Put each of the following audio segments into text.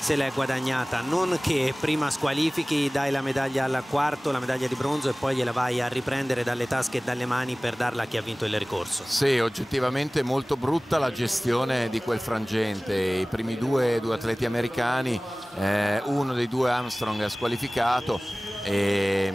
se l'è guadagnata. Non che prima squalifichi dai la medaglia al quarto la medaglia di bronzo e poi gliela vai a riprendere dalle tasche e dalle mani per darla a chi ha vinto il ricorso. Sì oggettivamente molto brutta la gestione di quel frangente. I primi due, due atleti americani eh, uno dei due Armstrong è squalificato e,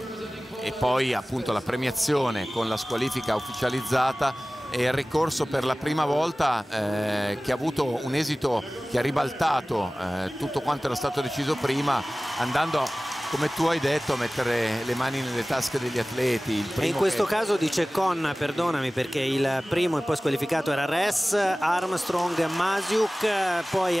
e poi appunto la premiazione con la squalifica ufficializzata e il ricorso per la prima volta eh, che ha avuto un esito che ha ribaltato eh, tutto quanto era stato deciso prima andando come tu hai detto a mettere le mani nelle tasche degli atleti e in questo che... caso dice Con perdonami perché il primo e poi squalificato era Res Armstrong Masiuk poi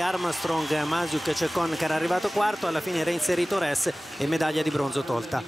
Armstrong Masiuk e Cecon che era arrivato quarto alla fine era inserito Res e medaglia di bronzo tolta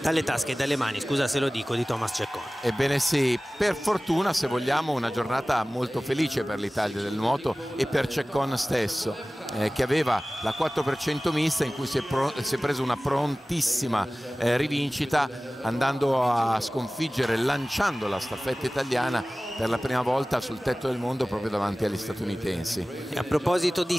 dalle tasche e dalle mani, scusa se lo dico, di Thomas Ceccone. Ebbene sì, per fortuna se vogliamo una giornata molto felice per l'Italia del nuoto e per Ceccone stesso eh, che aveva la 4% mista in cui si è, si è preso una prontissima eh, rivincita andando a sconfiggere, lanciando la staffetta italiana per la prima volta sul tetto del mondo proprio davanti agli statunitensi. E a proposito di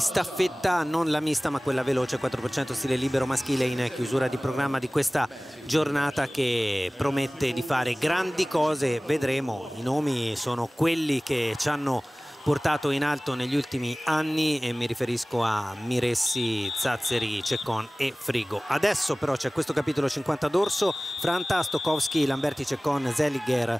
staffetta, non la mista ma quella veloce, 4% stile libero maschile in chiusura di programma di questa giornata che promette di fare grandi cose, vedremo, i nomi sono quelli che ci hanno portato in alto negli ultimi anni e mi riferisco a Miressi, Zazzeri, Ceccon e Frigo. Adesso però c'è questo capitolo 50 d'orso, Franta, Stokowski, Lamberti, Ceccon, Zeliger,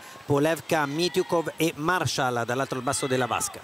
Polevka, Mitiukov e Marshall dall'altro al basso della vasca.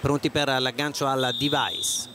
Pronti per l'aggancio al device.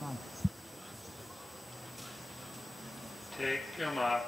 Take é amar.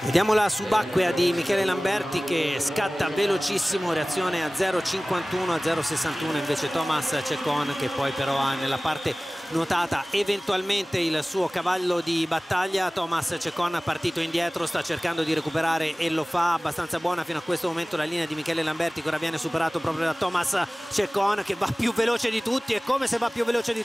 Vediamo la subacquea di Michele Lamberti che scatta velocissimo, reazione a 0,51 a 0,61 invece Thomas Cecon che poi però ha nella parte nuotata eventualmente il suo cavallo di battaglia. Thomas Cecon partito indietro sta cercando di recuperare e lo fa abbastanza buona fino a questo momento la linea di Michele Lamberti che ora viene superato proprio da Thomas Cecon che va più veloce di tutti e come se va più veloce di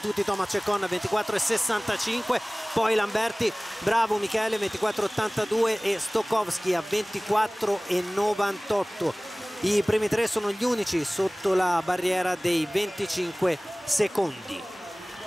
tutti Thomas Cecon 24,65 poi Lamberti bravo Michele 24,82 e Stokowski a 24,98 i primi tre sono gli unici sotto la barriera dei 25 secondi.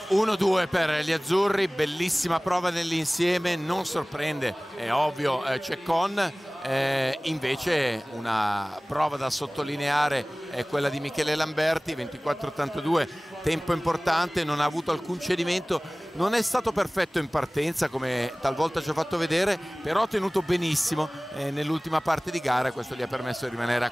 1-2 per gli azzurri, bellissima prova nell'insieme, non sorprende, è ovvio, eh, c'è Con, eh, invece una prova da sottolineare è quella di Michele Lamberti, 24-82, tempo importante, non ha avuto alcun cedimento, non è stato perfetto in partenza come talvolta ci ha fatto vedere, però ha tenuto benissimo eh, nell'ultima parte di gara questo gli ha permesso di rimanere a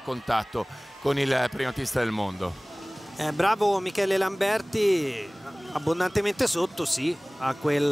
contatto con il primatista del mondo. Eh, bravo Michele Lamberti, abbondantemente sotto sì a quel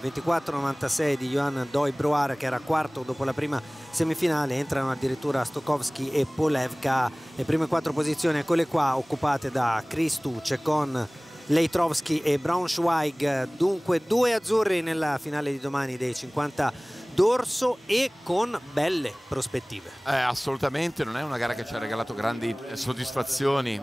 24-96 eh, di Johan Doi Broar che era quarto dopo la prima semifinale. Entrano addirittura Stokowski e Polevka le prime quattro posizioni eccole qua occupate da Christu, Cecon Leitrovski e Braunschweig. Dunque due azzurri nella finale di domani dei 50 dorso e con belle prospettive. Eh, assolutamente, non è una gara che ci ha regalato grandi eh, soddisfazioni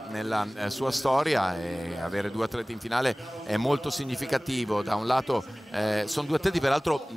nella eh, sua storia e avere due atleti in finale è molto significativo. Da un lato eh, sono due atleti peraltro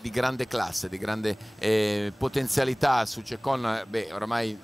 di grande classe, di grande eh, potenzialità su Cecon, beh oramai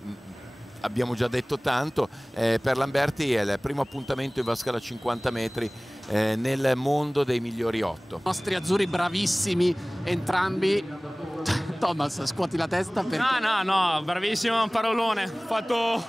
abbiamo già detto tanto, eh, per Lamberti è il primo appuntamento in vasca da 50 metri eh, nel mondo dei migliori otto. I nostri azzurri bravissimi entrambi. Thomas, scuoti la testa per... No, no, no, bravissimo, un parolone. Ho fatto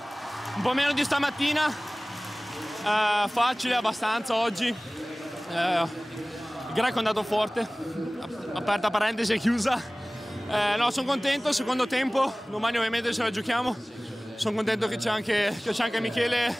un po' meno di stamattina, eh, facile abbastanza oggi. Eh, il greco è andato forte, aperta parentesi e chiusa. Eh, no, sono contento, secondo tempo, domani ovviamente ce la giochiamo sono contento che c'è anche, anche, Michele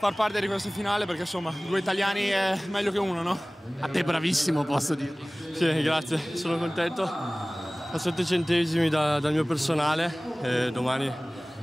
far parte di questa finale perché insomma due italiani è meglio che uno, no? A te bravissimo posso dire. Sì, grazie, sono contento. A 7 centesimi da, dal mio personale, e domani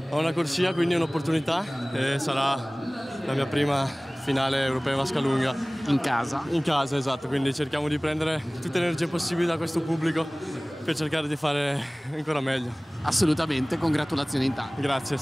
ho una corsia quindi un'opportunità e sarà la mia prima finale europea vasca lunga. In casa? In casa, esatto, quindi cerchiamo di prendere tutte le energie possibili da questo pubblico per cercare di fare ancora meglio. Assolutamente, congratulazioni intanto. Grazie.